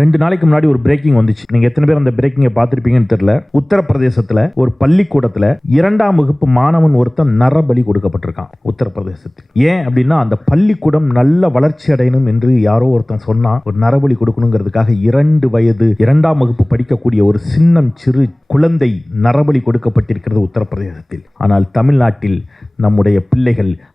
ரெண்டு நாளைக்கு முன்னாடி ஒரு பிரேக்கிங் வந்துச்சு. நீங்க எத்தனை பேர் அந்த பிரேக்கிங்கை பார்த்திருப்பீங்கன்னு தெரியல. உத்தரப்பிரதேசத்துல ஒரு பள்ளிக்கூடத்துல இரண்டாம் வகுப்பு மாணவன் ஒருத்தன் நரபலி கொடுக்கப்பட்டிருக்கான் உத்தரப்பிரதேசத்தில். ஏன் அப்படின்னா அந்த பள்ளிக்கூடம் நல்ல வளர்ச்சி அடையணும் என்று யாரோ ஒருத்தன் சொன்னா ஒரு நரபலி கொடுக்கணுங்கிறதுக்காக இரண்டு வயது இரண்டாம் வகுப்பு படிக்கக்கூடிய ஒரு சின்னம் சிறு குழந்தை நரபலி கொடுக்கப்பட்டிருக்கிறது உத்தரப்பிரதேசத்தில். ஆனால் தமிழ்நாட்டில் நம்முடைய பிள்ளைகள்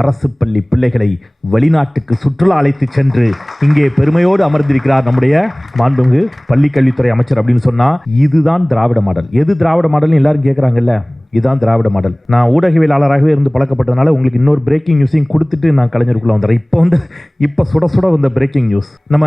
அரசு பள்ளி பிள்ளைகளை வெளிநாட்டுக்கு சுற்றுலா அழைத்து சென்று இங்கே பெருமையோடு அமர்ந்திருக்கிறார் நம்முடைய மாண்புமிகு பள்ளிக்கல்வித்துறை அமைச்சர் அப்படின்னு சொன்னா இதுதான் திராவிட மாடல். எது திராவிட மாடல்னு எல்லாரும் கேட்குறாங்கல்ல இதுதான் திராவிட மாடல். நான் ஊடகவியலாளராகவே இருந்து பழக்கப்பட்டதுனால உங்களுக்கு இன்னொரு பிரேக்கிங் நியூஸையும் கொடுத்துட்டு நான் கலைஞருக்குள்ளே வந்துடுறேன். இப்போ வந்து இப்போ சுட சுட வந்த பிரேக்கிங் நியூஸ் நம்ம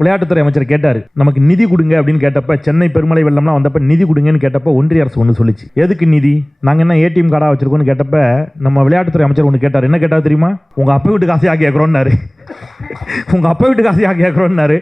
விளையாட்டுத்துறை அமைச்சர் கேட்டார் நமக்கு நிதி கொடுங்க அப்படின்னு கேட்டப்ப சென்னை பெருமலை வெள்ளம்லாம் வந்தப்ப நிதி கொடுங்கன்னு கேட்டப்ப ஒன்றிய அரசு ஒன்று சொல்லிச்சு. எதுக்கு நிதி? நாங்கள் என்ன ஏடிஎம் கார்டாக வச்சிருக்கோம்னு கேட்டப்ப நம்ம விளையாட்டுத்துறை அமைச்சர் ஒன்று கேட்டார். என்ன கேட்டால் தெரியுமா? உங்கள் அப்பா வீட்டு காசையாக கேட்குறோன்னாரு உங்கள் அப்பா வீட்டு காசையாக கேட்குறோன்னாரு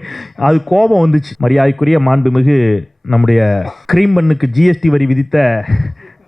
அது கோபம் வந்துச்சு. மரியாதைக்குரிய மாண்புமிகு நம்முடைய கிரீம் பண்ணுக்கு ஜிஎஸ்டி வரி விதித்த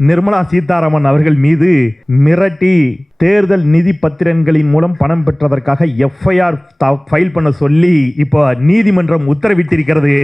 நிர்மலா சீதாராமன் அவர்கள் மீது மிரட்டி தேர்தல் நிதி பத்திரங்களின் மூலம் பணம் பெற்றதற்காக எஃப்ஐஆர் ஃபைல் பண்ண சொல்லி இப்போ நீதிமன்றம் உத்தரவிட்டிருக்கிறது.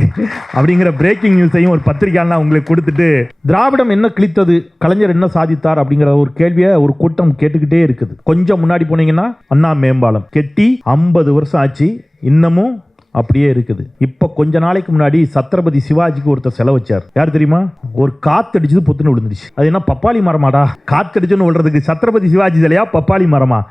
அப்படிங்கிற பிரேக்கிங் நியூஸையும் ஒரு பத்திரிகையாளனா உங்களுக்கு கொடுத்துட்டு திராவிடம் என்ன கிழித்தது? கலைஞர் என்ன சாதித்தார்? அப்படிங்கிற ஒரு கேள்வியை ஒரு கூட்டம் கேட்டுக்கிட்டே இருக்குது. கொஞ்சம் முன்னாடி போனீங்கன்னா அண்ணா மேம்பாலம். கெட்டி ஐம்பது வருஷம் ஆச்சு. இன்னமும் அப்படியே இருக்குது. இப்போ கொஞ்ச நாளைக்கு முன்னாடி சத்ரபதி சிவாஜிக்கு ஒருத்தர் செலவு வச்சார். யார் தெரியுமா? ஒரு காத்து அடிச்சது புத்துன்னு விழுந்துருச்சு. அது என்ன பப்பாளி மரமாடா? காத்து அடிச்சுன்னு விழுறதுக்கு சத்ரபதி சிவாஜி சிலையா? பப்பாளி மரமா?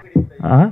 ஆ,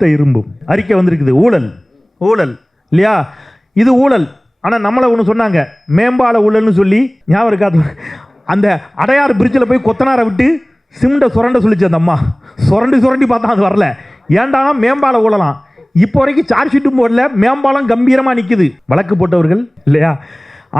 இரும்பும் அறிக்கை வந்திருக்குது. ஊழல். ஊழல். இல்லையா? இது ஊழல். ஆனால் நம்மளை ஒன்று சொன்னாங்க. மேம்பால ஊழல்னு சொல்லி ஞாபகம் இருக்காது அந்த அடையாறு பிரிட்ஜில் போய் கொத்தனாரை விட்டு சிமெண்ட்டை சுரண்ட சொல்லிச்சு அந்த அம்மா. சுரண்டி சுரண்டி பார்த்தா அது வரல. ஏண்டானா மேம்பால ஊழலாம்? இப்போ வரைக்கும் சார்ஜ் ஷீட்டும் போடல மேம்பாலம் கம்பீரமாக நிற்குது வழக்கு போட்டவர்கள் இல்லையா?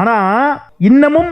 ஆனால் இன்னமும்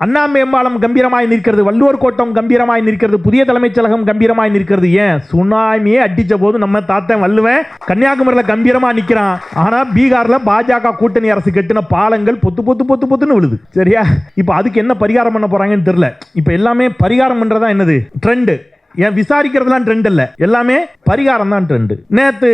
அண்ணா மேம்பாலம் கம்பீரமாய் நிற்கிறது வள்ளுவர் கோட்டம் கம்பீரமாய் நிற்கிறது புதிய தலைமைச் செயலகம் கம்பீரமாய் நிற்கிறது. ஏன்? சுனாமியே அடித்த போது நம்ம தாத்தன் வள்ளுவன் கன்னியாகுமரியில் கம்பீரமாக நிற்கிறான் ஆனால் பீகாரில் பாஜக கூட்டணி அரசு கட்டின பாலங்கள் பொத்து பொத்து பொத்து பொத்துன்னு விழுது. சரியா? இப்போ அதுக்கு என்ன பரிகாரம் பண்ண போகிறாங்கன்னு தெரில இப்போ எல்லாமே பரிகாரம் பண்ணுறதா என்னது? ட்ரெண்டு ஏன் விசாரிக்கிறதுலாம் ட்ரெண்ட் இல்லை எல்லாமே பரிகாரம் தான் ட்ரெண்டு நேற்று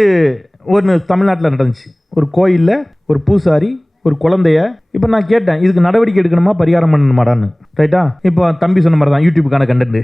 ஒன்று தமிழ்நாட்டில் நடந்துச்சு. ஒரு கோயிலில் ஒரு பூசாரி ஒரு குழந்தைய இப்போ நான் கேட்டேன் இதுக்கு நடவடிக்கை எடுக்கணுமா பரிகாரம் பண்ணணுமாடான்னு. ரைட்டா இப்போ தம்பி சொன்ன மாதிரி தான் யூடியூப்புக்கான கண்டென்ட்டு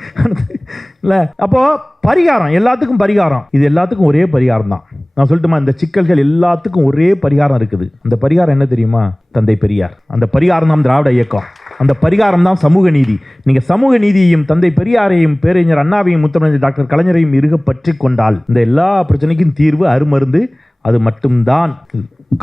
இல்லை அப்போ பரிகாரம் எல்லாத்துக்கும் பரிகாரம். இது எல்லாத்துக்கும் ஒரே பரிகாரம் தான். நான் சொல்லட்டுமா இந்த சிக்கல்கள் எல்லாத்துக்கும் ஒரே பரிகாரம் இருக்குது. அந்த பரிகாரம் என்ன தெரியுமா? தந்தை பெரியார். அந்த பரிகாரம் தான் திராவிட இயக்கம். அந்த பரிகாரம் தான் சமூக நீதி. நீங்கள் சமூக நீதியையும் தந்தை பெரியாரையும் பேரறிஞர் அண்ணாவையும் முத்தமிழர் டாக்டர் கலைஞரையும் இருக பற்றி கொண்டால் இந்த எல்லா பிரச்சனைக்கும் தீர்வு அருமருந்து அது மட்டும்தான்.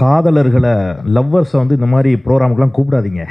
காதலர்களை லவ்வர்ஸை வந்து இந்த மாதிரி ப்ரோக்ராமுக்கெல்லாம் கூப்பிடாதீங்க.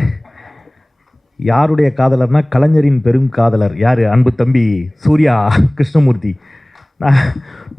யாருடைய காதலர்னா கலைஞரின் பெரும் காதலர்? யார்? அன்பு தம்பி சூர்யா கிருஷ்ணமூர்த்தி.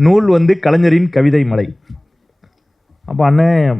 நூல் வந்து கலைஞரின் கவிதை மலை. அப்போ அண்ணன்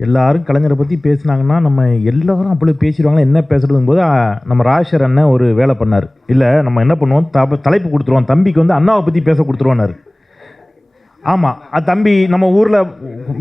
எல்லாரும் கலைஞரை பற்றி பேசினாங்கன்னா நம்ம எல்லோரும் அப்படி பேசிடுவாங்களா? என்ன பேசுறதும் போது நம்ம ராஜேஷர் அண்ணன் ஒரு வேலை பண்ணார். இல்லை நம்ம என்ன பண்ணுவோம்? த தலைப்பு கொடுத்துருவோம். தம்பிக்கு வந்து அண்ணாவை பற்றி பேச கொடுத்துருவோன்னாரு ஆமாம் அது தம்பி நம்ம ஊரில்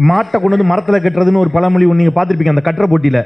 மாட்டை கொண்டு வந்து மரத்தில் கட்டுறதுன்னு ஒரு பழமொழி ஒன்று நீங்கள் பார்த்துருப்பீங்க அந்த கட்டுற போட்டியில்.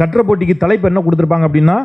கற்ற போட்டிக்கு தலைப்பு என்ன கொடுத்துருப்பாங்க அப்படின்னா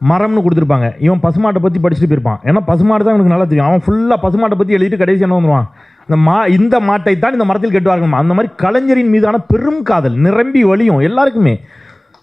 மரம்னு கொடுத்துருப்பாங்க. இவன் பசுமாட்டை பற்றி படிச்சுட்டு போயிருப்பான். ஏன்னா பசுமாடு தான் எனக்கு நல்லா தெரியும். அவன் ஃபுல்லாக பசுமாட்டை பற்றி எழுதிட்டு கடைசி என்ன வந்துடுவான் இந்த மா இந்த மாட்டை தான் இந்த மரத்தில் கெட்டுவார்கள் அந்த மாதிரி கலைஞரின் மீதான பெரும் காதல் நிரம்பி வழியும் எல்லாருக்குமே.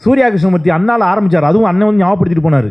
சூர்யா கிருஷ்ணமூர்த்தி அண்ணால் ஆரம்பிச்சார். அதுவும் அண்ணன் வந்து ஞாபகப்படுத்திட்டு போனார்.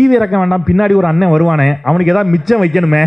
ஈவி இறக்க வேண்டாம் பின்னாடி ஒரு அண்ணன் வருவானே. அவனுக்கு ஏதாவது மிச்சம் வைக்கணுமே.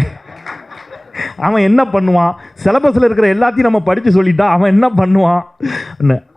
அவன் என்ன பண்ணுவான்? சிலபஸில் இருக்கிற எல்லாத்தையும் நம்ம படித்து சொல்லிட்டா அவன் என்ன பண்ணுவான்?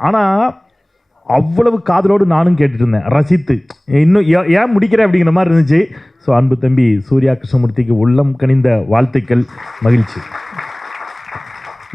ஆனால் அவ்வளவு காதலோடு நானும் கேட்டுட்டு இருந்தேன் ரசித்து. இன்னும் ஏன் முடிக்கிறேன் அப்படிங்கிற மாதிரி இருந்துச்சு. ஸோ அன்பு தம்பி சூர்யா கிருஷ்ணமூர்த்திக்கு உள்ளம் கனிந்த வாழ்த்துக்கள் மகிழ்ச்சி.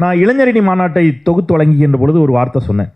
நான் இளைஞரணி மாநாட்டை தொகுத்து வழங்குகின்ற பொழுது ஒரு வார்த்தை சொன்னேன்.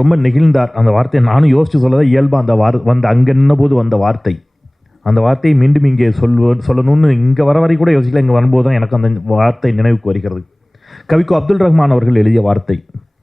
ரொம்ப நெகிழ்ந்தார் அந்த வார்த்தையை நானும் யோசித்து சொல்லதான் இயல்பாக அந்த வார் வந்த அங்கே போது வந்த வார்த்தை. அந்த வார்த்தையை மீண்டும் இங்கே சொல்வ சொல்லணும்னு இங்கே வர வரை கூட யோசிக்கல. இங்கே வரும்போது தான் எனக்கு அந்த வார்த்தை நினைவுக்கு வருகிறது. கவிக்கு அப்துல் ரஹ்மான் அவர்கள் எழுதிய வார்த்தை.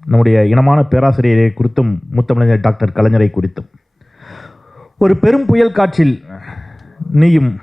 நம்முடைய இனமான பேராசிரியரை குறித்தும் முத்தமிழர் டாக்டர் கலைஞரை குறித்தும். ஒரு பெரும் புயல் காற்றில் நீயும்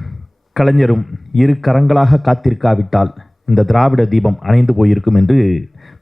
கலைஞரும் இரு கரங்களாக காத்திருக்காவிட்டால் இந்த திராவிட தீபம் அணைந்து போயிருக்கும் என்று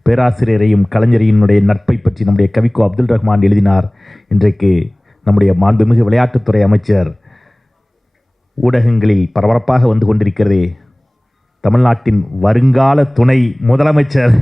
பேராசிரியரையும் கலைஞரையினுடைய நட்பை பற்றி நம்முடைய கவிக்கோ அப்துல் ரஹ்மான் எழுதினார். இன்றைக்கு நம்முடைய மாண்புமிகு விளையாட்டுத்துறை அமைச்சர் ஊடகங்களில் பரபரப்பாக வந்து கொண்டிருக்கிறதே தமிழ்நாட்டின் வருங்கால துணை முதலமைச்சர்.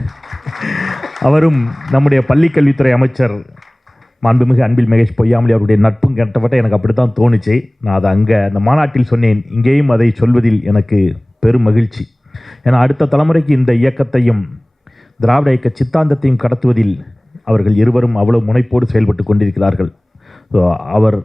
அவரும் நம்முடைய பள்ளிக்கல்வித்துறை அமைச்சர் மாண்புமிகு அன்பில் மகேஷ் பொய்யாமலி அவருடைய நட்பும் கட்டப்பட்ட எனக்கு அப்படி தான் தோணுச்சு. நான் அதை அங்கே அந்த மாநாட்டில் சொன்னேன். இங்கேயும் அதை சொல்வதில் எனக்கு பெரும் மகிழ்ச்சி. ஏன்னா அடுத்த தலைமுறைக்கு இந்த இயக்கத்தையும் திராவிட இயக்க சித்தாந்தத்தையும் கடத்துவதில் அவர்கள் இருவரும் அவ்வளவு முனைப்போடு செயல்பட்டு கொண்டிருக்கிறார்கள். ஸோ அவர்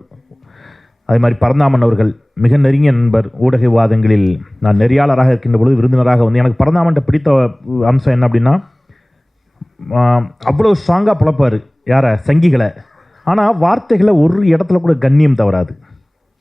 அதே மாதிரி பரந்தாமன் அவர்கள் மிக நெருங்கிய நண்பர் ஊடகவாதங்களில் நான் நெறியாளராக இருக்கின்ற பொழுது விருந்தினராக வந்து எனக்கு பரந்தாமன்ட்ட பிடித்த அம்சம் என்ன அப்படின்னா அவ்வளோ ஸ்ட்ராங்காக பிழப்பார் யாரை சங்கிகளை. ஆனால் வார்த்தைகளை ஒரு இடத்துல கூட கண்ணியம் தவறாது.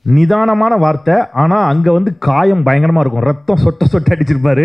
நிதானமான வார்த்தை ஆனால் அங்கே வந்து காயம் பயங்கரமாக இருக்கும். ரத்தம் சொட்ட சொட்ட அடிச்சிருப்பார்.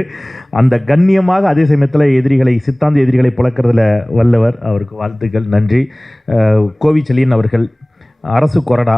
அந்த கண்ணியமாக அதே சமயத்தில் எதிரிகளை சித்தாந்த எதிரிகளை புழக்கிறதுல வல்லவர். அவருக்கு வாழ்த்துக்கள் நன்றி. கோவிச்செல்லியன் அவர்கள் அரசு கொறடா.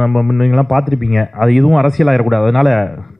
நம்ம நீங்களாம் பார்த்துருப்பீங்க. அது எதுவும் அரசியல் ஆகிடக்கூடாது அதனால்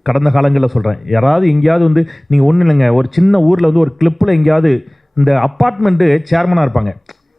கடந்த காலங்களில் சொல்கிறேன் யாராவது எங்கேயாவது வந்து நீங்கள் ஒன்றும் இல்லைங்க. ஒரு சின்ன ஊரில் வந்து ஒரு கிளிப்பில் எங்கேயாவது இந்த அப்பார்ட்மெண்ட்டு சேர்மனாக இருப்பாங்க.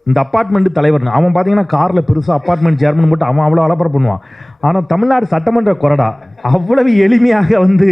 இந்த அப்பார்ட்மெண்ட் தலைவர் அவன் பார்த்தீங்கன்னா காரில் பெருசாக அப்பார்ட்மெண்ட் சேர்மன் போட்டு அவன் அவ்வளோ அலப்பறை பண்ணுவான். ஆனால் தமிழ்நாடு சட்டமன்ற கொறடா. அவ்வளவு எளிமையாக வந்து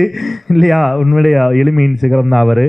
இல்லையா உண்மையிலேயே எளிமையின் சிகரம் தான் அவர்.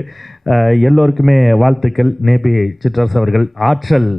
எல்லோருக்குமே வாழ்த்துக்கள். நேபி சிற்றரசு அவர்கள். ஆற்றல்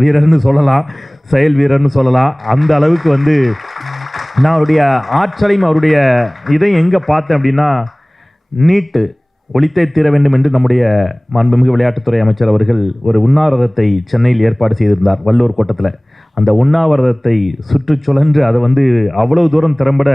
வீரர்னு சொல்லலாம். செயல் வீரர்னு சொல்லலாம். அந்த அளவுக்கு வந்து நான் அவருடைய ஆற்றலையும் அவருடைய இதையும் எங்கே பார்த்தேன் அப்படின்னா நீட்டு ஒழித்தே தீர வேண்டும் என்று நம்முடைய மாண்புமிகு விளையாட்டுத்துறை அமைச்சர் அவர்கள் ஒரு உண்ணாவிரதத்தை சென்னையில் ஏற்பாடு செய்திருந்தார் வள்ளூர் கோட்டத்தில். அந்த உண்ணாவிரதத்தை சுற்றி சுழன்று அதை வந்து அவ்வளவு தூரம் திறம்பட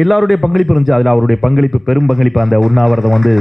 எல்லாருடைய பங்களிப்பு இருந்துச்சு. அதில் அவருடைய பங்களிப்பு பெரும் பங்களிப்பு அந்த உண்ணாவிரதம் வந்து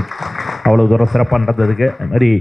அவ்வளவு தூரம் சிறப்பாக நடந்ததுக்கு. அது மாதிரி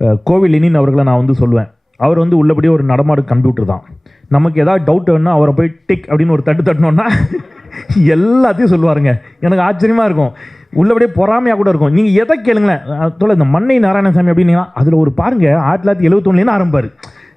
அஹ், கோவில் அவர்களை நான் வந்து சொல்லுவேன் அவர் வந்து உள்ளபடியே ஒரு நடமாடு கம்ப்யூட்டர் தான். நமக்கு ஏதாவது டவுட் வேணும்னா அவரை போய் டிக் அப்படின்னு ஒரு தட்டு தட்டினோன்னா எல்லாத்தையும் சொல்லுவாருங்க. எனக்கு ஆச்சரியமாக இருக்கும். உள்ளபடியே பொறாமையாக கூட இருக்கும். நீங்கள் எதை கேளுங்களேன். அஹ் இந்த மண்ணை நாராயணசாமி அப்படின்னா அதில் ஒரு பாருங்க ஆயிரத்தி தொள்ளாயிரத்தி எழுபத்தொன்னுலேருந்து ஆரம்பார்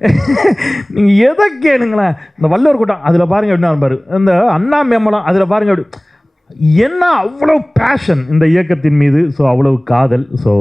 நீங்கள் எதை கேளுங்களேன். இந்த வள்ளுவர் கூட்டம் அதில் பாருங்க அப்படின்னு ஆரம்பார் இந்த அண்ணா மேம்பலம் அதில் பாருங்கள் அப்படி. என்ன அவ்வளோ பேஷன் இந்த இயக்கத்தின் மீது? ஸோ அவ்வளவு காதல். ஸோ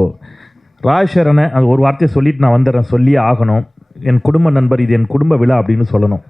ராஜேஸ்வரனை அது ஒரு வார்த்தையை சொல்லிட்டு நான் வந்துடுறேன். சொல்லியே ஆகணும். என் குடும்ப நண்பர் இது என் குடும்ப விழா அப்படின்னு சொல்லணும்.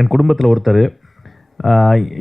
என் குடும்பத்தில் ஒருத்தர்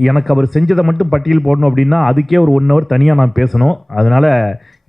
எனக்கு அவர் செஞ்சதை மட்டும் பட்டியல் போடணும் அப்படின்னா அதுக்கே ஒரு ஒன் ஹவர் தனியாக நான் பேசணும். அதனால்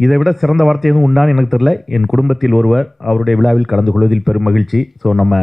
இதை விட சிறந்த வார்த்தை எதுவும் உண்டான்னு எனக்கு தெரில என் குடும்பத்தில் ஒருவர் அவருடைய விழாவில் கலந்து கொள்வதில் பெரும் மகிழ்ச்சி. ஸோ நம்ம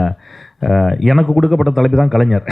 எனக்கு கொடுக்கப்பட்ட தலைப்பு தான் கலைஞர்.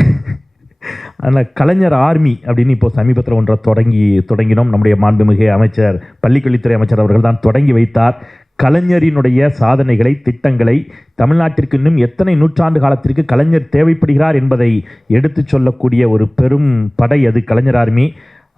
ஆனால் கலைஞர் ஆர்மி அப்படின்னு இப்போ சமீபத்தில் ஒன்றை தொடங்கி தொடங்கினோம். நம்முடைய மாண்புமிகு அமைச்சர் பள்ளிக்கல்வித்துறை அமைச்சர் அவர்கள் தான் தொடங்கி வைத்தார். கலைஞரினுடைய சாதனைகளை திட்டங்களை தமிழ்நாட்டிற்கு இன்னும் எத்தனை நூற்றாண்டு காலத்திற்கு கலைஞர் தேவைப்படுகிறார் என்பதை எடுத்துச் சொல்லக்கூடிய ஒரு பெரும் படை அது கலைஞர் ஆர்மி.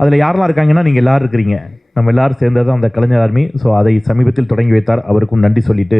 அதில் யாரெல்லாம் இருக்காங்கன்னா நீங்கள் எல்லோரும் இருக்கிறீங்க. நம்ம எல்லாரும் சேர்ந்தது தான் அந்த கலைஞர் ஆர்மி. ஸோ அதை சமீபத்தில் தொடங்கி வைத்தார். அவருக்கும் நன்றி சொல்லிட்டு.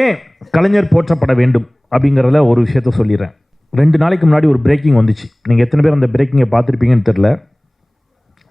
ஏன் கலைஞர் போற்றப்பட வேண்டும் அப்படிங்கிறத ஒரு விஷயத்த சொல்லிடுறேன். ரெண்டு நாளைக்கு முன்னாடி ஒரு பிரேக்கிங் வந்துச்சு. நீங்கள் எத்தனை பேர் அந்த பிரேக்கிங்கை பார்த்துருப்பீங்கன்னு தெரில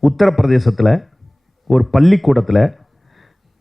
உத்தரப்பிரதேசத்தில் ஒரு பள்ளிக்கூடத்தில்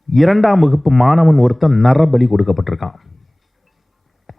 இரண்டாம் வகுப்பு மாணவன் ஒருத்தன் நரபலி கொடுக்கப்பட்டிருக்கான்.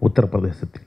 உத்தரப்பிரதேசத்தில்.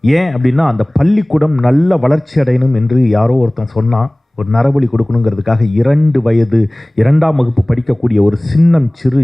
ஏன் அப்படின்னா அந்த பள்ளிக்கூடம் நல்ல வளர்ச்சி அடையணும் என்று யாரோ ஒருத்தன் சொன்னான் ஒரு நரபலி கொடுக்கணுங்கிறதுக்காக இரண்டு வயது இரண்டாம் வகுப்பு படிக்கக்கூடிய ஒரு சின்னம் சிறு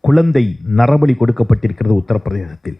குழந்தை நரபலி கொடுக்கப்பட்டிருக்கிறது உத்தரப்பிரதேசத்தில்.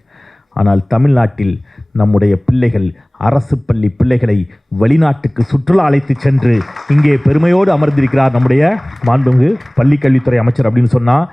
ஆனால் தமிழ்நாட்டில் நம்முடைய பிள்ளைகள் அரசு பள்ளி பிள்ளைகளை வெளிநாட்டுக்கு சுற்றுலா அழைத்து சென்று இங்கே பெருமையோடு அமர்ந்திருக்கிறார் நம்முடைய மாண்புமிகு பள்ளிக்கல்வித்துறை அமைச்சர் அப்படின்னு சொன்னால்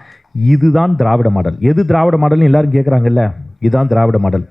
இதுதான் திராவிட மாடல். எது திராவிட மாடல்னு எல்லாரும் கேட்குறாங்கல்ல இதுதான் திராவிட மாடல்.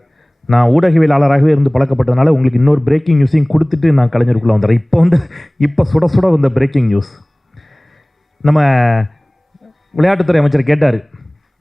நான் ஊடகவியலாளராகவே இருந்து பழக்கப்பட்டதுனால உங்களுக்கு இன்னொரு பிரேக்கிங் நியூஸையும் கொடுத்துட்டு நான் கலைஞருக்குள்ளே வந்துடுறேன். இப்போ வந்து இப்போ சுட சுட வந்த பிரேக்கிங் நியூஸ் நம்ம விளையாட்டுத்துறை அமைச்சர் கேட்டார்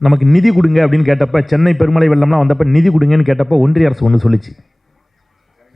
நமக்கு நிதி கொடுங்க அப்படின்னு கேட்டப்ப சென்னை பெருமலை வெள்ளம்லாம் வந்தப்போ நிதி கொடுங்கன்னு கேட்டப்போ ஒன்றிய அரசு ஒன்று சொல்லிச்சு.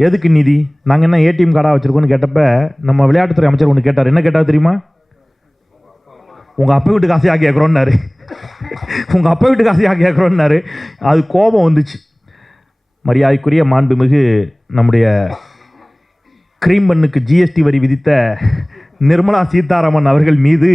எதுக்கு நிதி? நாங்கள் என்ன ஏடிஎம் கார்டாக வச்சுருக்கோன்னு கேட்டப்ப நம்ம விளையாட்டுத்துறை அமைச்சர் ஒன்று கேட்டார். என்ன கேட்டால் தெரியுமா? உங்கள் அப்பா வீட்டு காசையாக கேட்குறோன்னாரு உங்கள் அப்பா வீட்டு காசையாக கேட்குறோன்னாரு அது கோபம் வந்துச்சு. மரியாதைக்குரிய மாண்புமிகு நம்முடைய கிரீம் பண்ணுக்கு ஜிஎஸ்டி வரி விதித்த நிர்மலா சீதாராமன் அவர்கள் மீது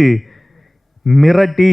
மிரட்டி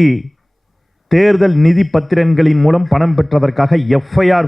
தேர்தல் நிதி பத்திரங்களின் மூலம் பணம் பெற்றதற்காக எஃப்ஐஆர்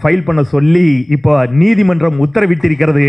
ஃபைல் பண்ண சொல்லி இப்போ நீதிமன்றம் உத்தரவிட்டிருக்கிறது.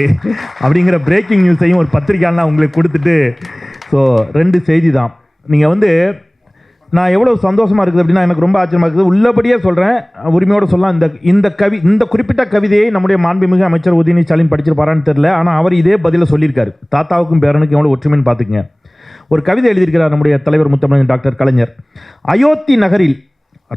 அப்படிங்கிற பிரேக்கிங் நியூஸையும் ஒரு பத்திரிக்கையாளனா உங்களுக்கு கொடுத்துட்டு ஸோ ரெண்டு செய்தி தான் நீங்கள் வந்து நான் எவ்வளோ சந்தோஷமாக இருக்குது அப்படின்னா எனக்கு ரொம்ப ஆச்சரியமாக இருக்குது. உள்ளபடியே சொல்கிறேன் உரிமையோடு சொல்லலாம். இந்த இந்த கவி இந்த குறிப்பிட்ட கவிதையை நம்முடைய மாண்புமிகு அமைச்சர் உதயநிதி ஸ்டாலின் படிச்சிருப்பாரான்னு தெரில ஆனால் அவர் இதே பதிலை சொல்லியிருக்காரு. தாத்தாவுக்கும் பேரனுக்கும் எவ்வளோ ஒற்றுமைன்னு பார்த்துக்குங்க. ஒரு கவிதை எழுதியிருக்கிறார் நம்முடைய தலைவர் முத்தமிழன் டாக்டர் கலைஞர். அயோத்தி நகரில்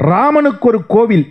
ராமனுக்கு ஒரு கோவில்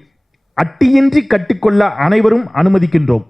அட்டியின்றி கட்டிக்கொள்ள அனைவரும் அனுமதிக்கின்றோம்.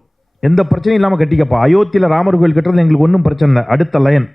எந்த பிரச்சனையும் இல்லாமல் கட்டிக்கப்பா. அயோத்தியில் ராமர் கோவில் கட்டுறது எங்களுக்கு ஒன்றும் பிரச்சனை இல்லை. அடுத்த லயன்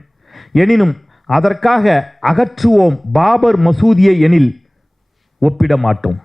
எனினும் அதற்காக அகற்றுவோம் பாபர் மசூதியை எனில் ஒப்பிட மாட்டோம்.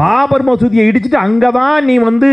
பாபர் மசூதியை இடிச்சுட்டு அங்கே தான் நீ வந்து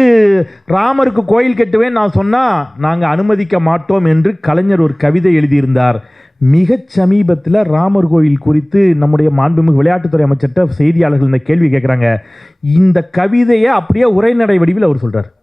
ராமருக்கு கோயில் கட்டுவேன் நான் சொன்னால் நாங்கள் அனுமதிக்க மாட்டோம் என்று கலைஞர் ஒரு கவிதை எழுதியிருந்தார். மிகச் சமீபத்தில் ராமர் கோயில் குறித்து நம்முடைய மாண்புமிகு விளையாட்டுத்துறை அமைச்சர்கிட்ட செய்தியாளர்கள் இந்த கேள்வி கேட்குறாங்க இந்த கவிதையை அப்படியே உரைநடை வடிவில் அவர் சொல்கிறார்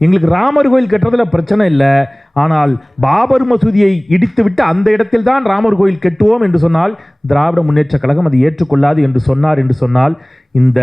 எங்களுக்கு ராமர் கோயில் கட்டுறதுல பிரச்சனை இல்லை. ஆனால் பாபர் மசூதியை இடித்துவிட்டு அந்த இடத்தில் தான் ராமர் கோயில் கட்டுவோம் என்று சொன்னால் திராவிட முன்னேற்ற கழகம் அதை ஏற்றுக்கொள்ளாது என்று சொன்னார் என்று சொன்னால் இந்த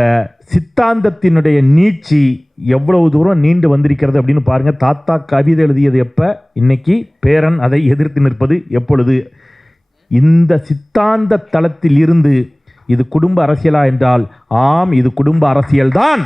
சித்தாந்தத்தினுடைய நீட்சி எவ்வளவு தூரம் நீண்டு வந்திருக்கிறது அப்படின்னு பாருங்கள் தாத்தா கவிதை எழுதியது எப்போ? இன்னைக்கு பேரன் அதை எதிர்த்து நிற்பது எப்பொழுது? இந்த சித்தாந்த தளத்தில் இருந்து இது குடும்ப அரசியலா என்றால் ஆம் இது குடும்ப அரசியல்தான்.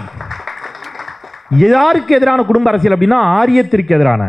யாருக்கு எதிரான குடும்ப அரசியல் அப்படின்னா ஆரியத்திற்கு எதிரான.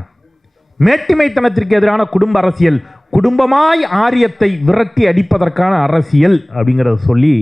மேட்டிமைத்தனத்திற்கு எதிரான குடும்ப அரசியல் குடும்பமாய் ஆரியத்தை விரட்டி அடிப்பதற்கான அரசியல் அப்படிங்கிறத சொல்லி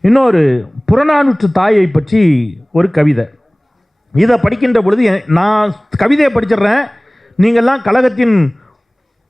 இன்னொரு புறநானூற்று தாயை பற்றி ஒரு கவிதை. இதை படிக்கின்ற பொழுது நான் கவிதையை படிச்சிடுறேன். நீங்கள்லாம் கழகத்தின்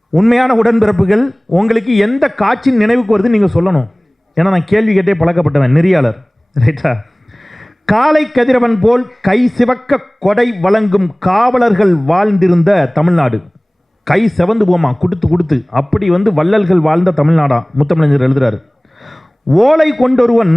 உண்மையான உடன்பிறப்புகள் உங்களுக்கு எந்த காட்சியின் நினைவுக்கு வருது நீங்கள் சொல்லணும். ஏன்னா நான் கேள்வி கேட்டே பழக்கப்பட்டவன் நெறியாளர் ரைட்டா காலை கதிரவன் போல் கை சிவக்க கொடை வழங்கும் காவலர்கள் வாழ்ந்திருந்த தமிழ்நாடு. கை செவந்து போமா? கொடுத்து கொடுத்து. அப்படி வந்து வள்ளல்கள் வாழ்ந்த தமிழ்நாடா? முத்தமிழஞ்சர் எழுதுறாரு. ஓலை கொண்டொருவன்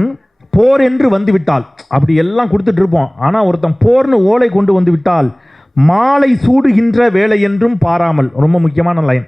போர் என்று வந்து விட்டால். அப்படி எல்லாம் கொடுத்துட்டு இருப்போம். ஆனால் ஒருத்தன் போர்னு ஓலை கொண்டு வந்து விட்டால் மாலை சூடுகின்ற வேலை என்றும் பாராமல். ரொம்ப முக்கியமான லைன்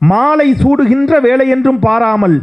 மாலை சூடுகின்ற வேலை என்றும் பாராமல்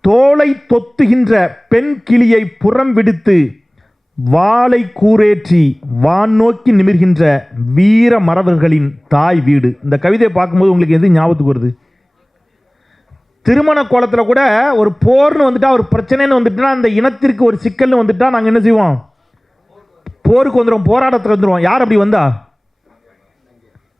தோலை தொத்துகின்ற பெண் கிளியை புறம் விடுத்து வாளை கூரேற்றி வான் நோக்கி நிமிர்கின்ற வீர மறவர்களின் தாய் வீடு. இந்த கவிதையை பார்க்கும்போது உங்களுக்கு எது ஞாபகத்துக்கு வருது? திருமண கோலத்தில் கூட ஒரு போர்னு வந்துட்டா ஒரு பிரச்சனைன்னு வந்துட்டுனா அந்த இனத்திற்கு ஒரு சிக்கல்னு வந்துட்டா நாங்கள் என்ன செய்வோம்? போருக்கு வந்துடும் போராட்டத்துக்கு வந்துடுவோம் யார் அப்படி வந்தா?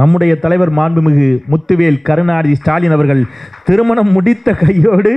நம்முடைய தலைவர் மாண்புமிகு முத்துவேல் கருணாநிதி ஸ்டாலின் அவர்கள் திருமணம் முடித்த கையோடு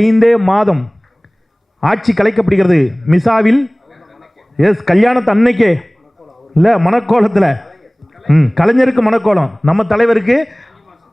ஐந்தே மாதம் ஆட்சி கலைக்கப்படுகிறது. மிசாவில் எஸ் கல்யாணத்து அன்னைக்கே இல்லை மணக்கோலத்தில் ம் கலைஞருக்கு மணக்கோலம் நம்ம தலைவருக்கு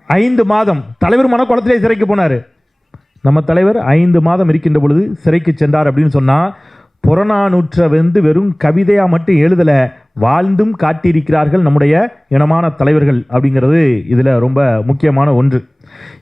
ஐந்து மாதம். தலைவர் மணக்கோலத்திலே சிறைக்கு போனார். நம்ம தலைவர் ஐந்து மாதம் இருக்கின்ற பொழுது சிறைக்கு சென்றார் அப்படின்னு சொன்னால் புறநானூற்றை வந்து வெறும் கவிதையாக மட்டும் எழுதலை வாழ்ந்தும் காட்டியிருக்கிறார்கள் நம்முடைய இனமான தலைவர்கள் அப்படிங்கிறது இதில் ரொம்ப முக்கியமான ஒன்று.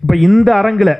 இப்போ இந்த அரங்கில்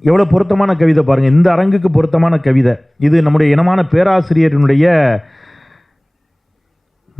எவ்வளோ பொருத்தமான கவிதை பாருங்கள் இந்த அரங்குக்கு பொருத்தமான கவிதை. இது நம்முடைய இனமான பேராசிரியரினுடைய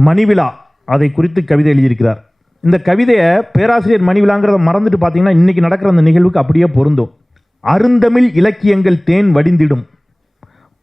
மணிவிழா. அதை குறித்து கவிதை எழுதியிருக்கிறார். இந்த கவிதையை பேராசிரியர் மணிவிழாங்கிறத மறந்துட்டு பார்த்தீங்கன்னா இன்றைக்கி நடக்கிற அந்த நிகழ்வுக்கு அப்படியே பொருந்தும். அருந்தமிழ் இலக்கியங்கள் தேன் வடிந்திடும்.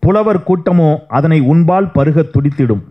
புலவர் கூட்டமோ அதனை உண்பால் பருக துடித்திடும்.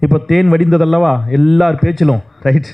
இப்போ தேன் வடிந்ததல்லவா? எல்லார் பேச்சிலும் ரைட்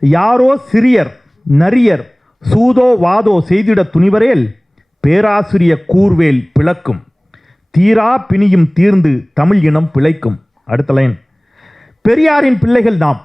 யாரோ சிறியர் நரியர் சூதோ வாதோ செய்திட துணிவரேல் பேராசிரிய கூர்வேல் பிளக்கும். தீரா பிணியும் தீர்ந்து தமிழ் இனம் பிழைக்கும். அடுத்த லைன். பெரியாரின் பிள்ளைகள் நாம்.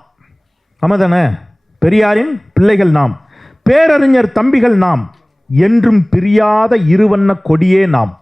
ஆமாதானே? பெரியாரின் பிள்ளைகள் நாம். பேரறிஞர் தம்பிகள் நாம். என்றும் பிரியாத இருவண்ண கொடியே நாம்.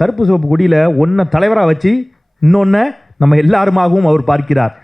கருப்பு சிவப்பு கொடியில் ஒன்றை தலைவராக வச்சு இன்னொன்று நம்ம எல்லாருமாகவும் அவர் பார்க்கிறார்.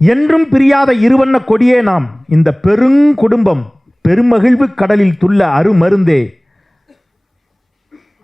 என்றும் பிரியாத இருவண்ண கொடியே நாம் இந்த பெருங்குடும்பம் பெருமகிழ்வு கடலில் துள்ள அருமருந்தே.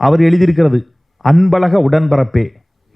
அவர் எழுதியிருக்கிறது அன்பழக உடன்பரப்பே.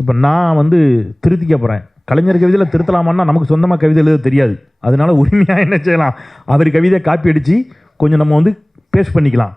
இப்போ நான் வந்து திருத்திக்க போகிறேன் கலைஞர் கவிதையில் திருத்தலாமான்னா நமக்கு சொந்தமாக கவிதை எழுத தெரியாது. அதனால உரிமையாக என்ன செய்யலாம்? அவர் கவிதை காப்பி அடித்து கொஞ்சம் நம்ம வந்து பேஸ்ட் பண்ணிக்கலாம்.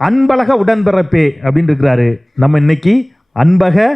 அன்பழக உடன்பிறப்பே அப்படின்னு இருக்கிறாரு நம்ம இன்னைக்கு அன்பக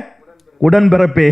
உடன்பிறப்பே.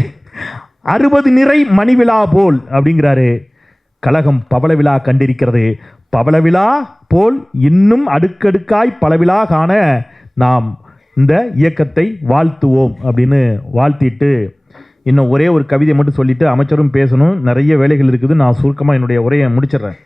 அறுபது நிறை மணிவிழா போல் அப்படிங்கிறாரு. கழகம் பவள விழா கண்டிருக்கிறது. பவள விழா போல் இன்னும் அடுக்கடுக்காய் பல விழா காண நாம் இந்த இயக்கத்தை வாழ்த்துவோம் அப்படின்னு வாழ்த்திட்டு இன்னும் ஒரே ஒரு கவிதை மட்டும் சொல்லிட்டு அமைச்சரும் பேசணும். நிறைய வேலைகள் இருக்குது. நான் சுருக்கமாக என்னுடைய உரையை முடிச்சிடுறேன்.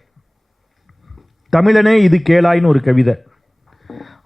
தமிழனே இது கேளாய்னு ஒரு கவிதை.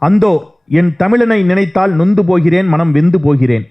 அந்தோ என் தமிழனை நினைத்தால் நொந்து போகிறேன் மனம் வெந்து போகிறேன்.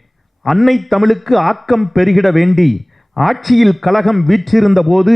அன்னை தமிழுக்கு ஆக்கம் பெருகிட வேண்டி ஆட்சியில் கலகம் வீற்றிருந்த போது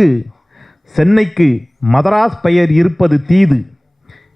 சென்னைக்கு மதராஸ் பெயர் இருப்பது தீது.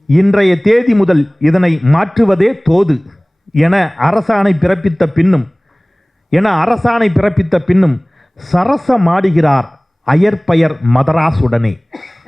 இன்றைய தேதி முதல் இதனை மாற்றுவதே தோது என அரசாணை பிறப்பித்த பின்னும் என அரசாணை பிறப்பித்த பின்னும் சரசமாடுகிறார் அயற்பெயர் மதராசுடனே.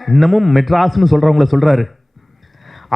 இன்னமும் மெட்ராஸ்னு சொல்கிறவங்கள சொல்கிறாரு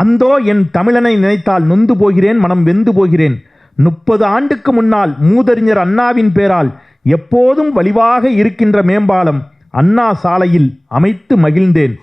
அந்தோ என் தமிழனை நினைத்தால் நொந்து போகிறேன் மனம் வெந்து போகிறேன். முப்பது ஆண்டுக்கு முன்னால் மூதறிஞர் அண்ணாவின் பேரால் எப்போதும் வலிவாக இருக்கின்ற மேம்பாலம் அண்ணா சாலையில் அமைத்து மகிழ்ந்தேன்.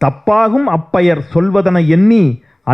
தப்பாகும் அப்பெயர் சொல்வதனை எண்ணி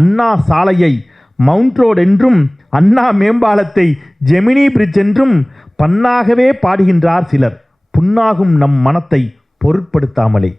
அண்ணா சாலையை மவுண்ட் ரோட் என்றும் அண்ணா மேம்பாலத்தை ஜெமினி பிரிட்ஜ் என்றும் பன்னாகவே பாடுகின்றார் சிலர். புண்ணாகும் நம் மனத்தை பொருட்படுத்தாமலே.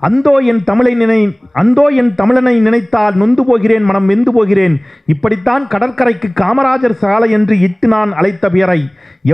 அந்தோ என் தமிழை நினை அந்தோ என் தமிழனை நினைத்தால் நொந்து போகிறேன் மனம் வெந்து போகிறேன். இப்படித்தான் கடற்கரைக்கு காமராஜர் சாலை என்று இட்டு நான் அழைத்த பெயரை.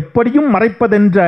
எப்படியும் மறைப்பதென்ற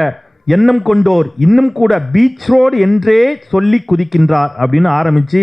எண்ணம் கொண்டோர் இன்னும் கூட பீச் ரோடு என்றே சொல்லி குதிக்கின்றார் அப்படின்னு ஆரம்பிச்சு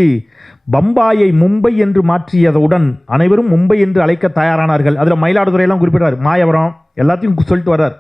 பம்பாயை மும்பை என்று மாற்றியதுடன் அனைவரும் மும்பை என்று அழைக்க தயாரானார்கள். அதில் மயிலாடுதுறையெல்லாம் குறிப்பிட்டார் மாயவரம் எல்லாத்தையும் சொல்லிட்டு வர்றார்.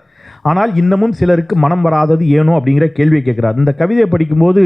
ஆனால் இன்னமும் சிலருக்கு மனம் வராதது ஏனோ அப்படிங்கிற கேள்வியை கேட்குறார். இந்த கவிதையை படிக்கும்போது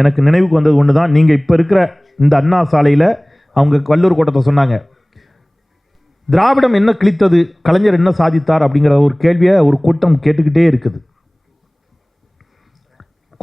எனக்கு நினைவுக்கு வந்தது ஒன்று தான் நீங்கள் இப்போ இருக்கிற இந்த அண்ணா சாலையில் அவங்க வல்லூர் கோட்டத்தை சொன்னாங்க. திராவிடம் என்ன கிழித்தது? கலைஞர் என்ன சாதித்தார்? அப்படிங்கிற ஒரு கேள்வியை ஒரு கூட்டம் கேட்டுக்கிட்டே இருக்குது.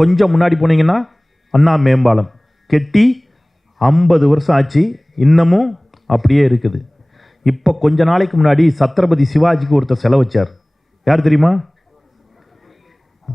கொஞ்சம் முன்னாடி போனீங்கன்னா அண்ணா மேம்பாலம். கெட்டி ஐம்பது வருஷம் ஆச்சு. இன்னமும் அப்படியே இருக்குது. இப்போ கொஞ்ச நாளைக்கு முன்னாடி சத்ரபதி சிவாஜிக்கு ஒருத்தர் செலவச்சார் யார் தெரியுமா?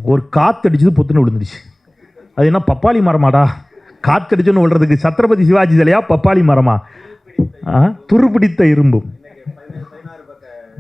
ஒரு காத்தடிச்சது புத்துன்னு விழுந்துருச்சு அது என்ன பப்பாளி மரமாடா? காத்தடிச்சுன்னு விழுறதுக்கு சத்ரபதி சிவாஜி சிலையா பப்பாளி மரமா? ஆ, துருப்பிடித்த இரும்பும்.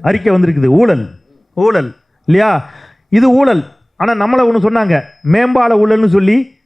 அறிக்கை வந்திருக்குது. ஊழல். ஊழல். இல்லையா? இது ஊழல். ஆனால் நம்மளை ஒன்று சொன்னாங்க. மேம்பால ஊழல்னு சொல்லி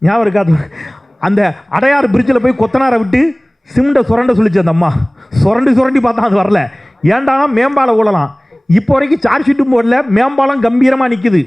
ஞாபகம் இருக்காது அந்த அடையார் பிரிட்ஜில் போய் கொத்தனாரை விட்டு சிமெண்ட்டை சுரண்ட சொல்லிச்சு அந்த அம்மா. சுரண்டி சுரண்டி பார்த்தா அது வரல. ஏண்டானா மேம்பாலை ஊழலாம்? இப்போ வரைக்கும் சார்ஜ் ஷீட்டும் போடல. மேம்பாலம் கம்பீரமாக நிற்குது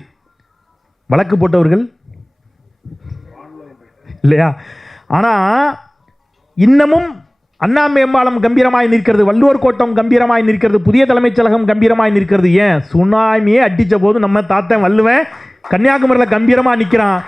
வழக்கு போட்டவர்கள்? இல்லையா? ஆனால் இன்னமும் அண்ணா மேம்பாலம் கம்பீரமாய் நிற்கிறது வள்ளுவர் கோட்டம் கம்பீரமாய் நிற்கிறது புதிய தலைமைச் செயலகம் கம்பீரமாய் நிற்கிறது. ஏன்? சுனாமியே அடித்த போது நம்ம தாத்தன் வள்ளுவன் கன்னியாகுமரியில் கம்பீரமாக நிற்கிறான்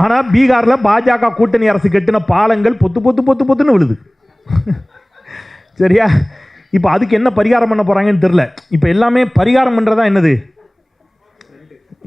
ஆனால் பீகாரில் பாஜக கூட்டணி அரசு கட்டின பாலங்கள் பொத்து பொத்து பொத்து பொத்துன்னு விழுது. சரியா? இப்போ அதுக்கு என்ன பரிகாரம் பண்ண போகிறாங்கன்னு தெரில இப்போ எல்லாமே பரிகாரம் பண்ணுறதா என்னது?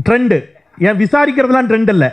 ட்ரெண்டு ஏன் விசாரிக்கிறதுலாம் ட்ரெண்ட் இல்லை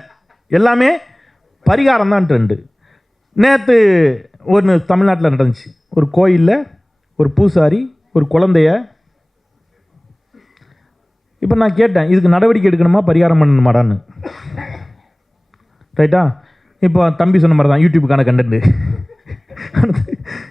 எல்லாமே பரிகாரம் தான் ட்ரெண்டு நேற்று ஒன்று தமிழ்நாட்டில் நடந்துச்சு. ஒரு கோயிலில் ஒரு பூசாரி ஒரு குழந்தைய இப்போ நான் கேட்டேன் இதுக்கு நடவடிக்கை எடுக்கணுமா பரிகாரம் பண்ணணுமாடான்னு. ரைட்டா? இப்போ தம்பி சொன்ன மாதிரி தான் யூடியூப்புக்கான கண்டென்ட்டு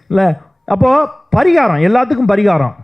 இல்லை அப்போது பரிகாரம் எல்லாத்துக்கும் பரிகாரம்.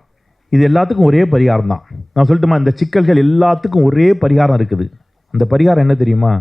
இது எல்லாத்துக்கும் ஒரே பரிகாரம் தான் நான் சொல்லட்டுமா இந்த சிக்கல்கள் எல்லாத்துக்கும் ஒரே பரிகாரம் இருக்குது. அந்த பரிகாரம் என்ன தெரியுமா?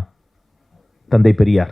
தந்தை பெரியார்.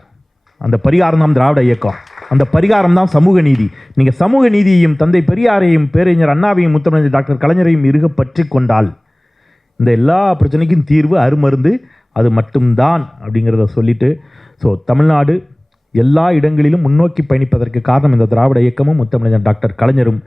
அந்த பரிகாரம் தான் திராவிட இயக்கம். அந்த பரிகாரம் தான் சமூக நீதி. நீங்கள் சமூக நீதியையும் தந்தை பெரியாரையும் பேரறிஞர் அண்ணாவையும் முத்தமிழர் டாக்டர் கலைஞரையும் இருக பற்றி கொண்டால் இந்த எல்லா பிரச்சனைக்கும் தீர்வு அருமருந்து அது மட்டும்தான் அப்படிங்கிறத சொல்லிட்டு ஸோ தமிழ்நாடு எல்லா இடங்களிலும் முன்னோக்கி பயணிப்பதற்கு காரணம் இந்த திராவிட இயக்கமும் முத்தமிழர் டாக்டர் கலைஞரும்.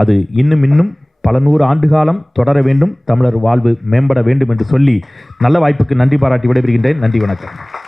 அது இன்னும் இன்னும் பல நூறு ஆண்டு காலம் தொடர வேண்டும் தமிழர் வாழ்வு மேம்பட வேண்டும் என்று சொல்லி நல்ல வாய்ப்புக்கு நன்றி பாராட்டி விடைபெறுகின்றேன். நன்றி வணக்கம்.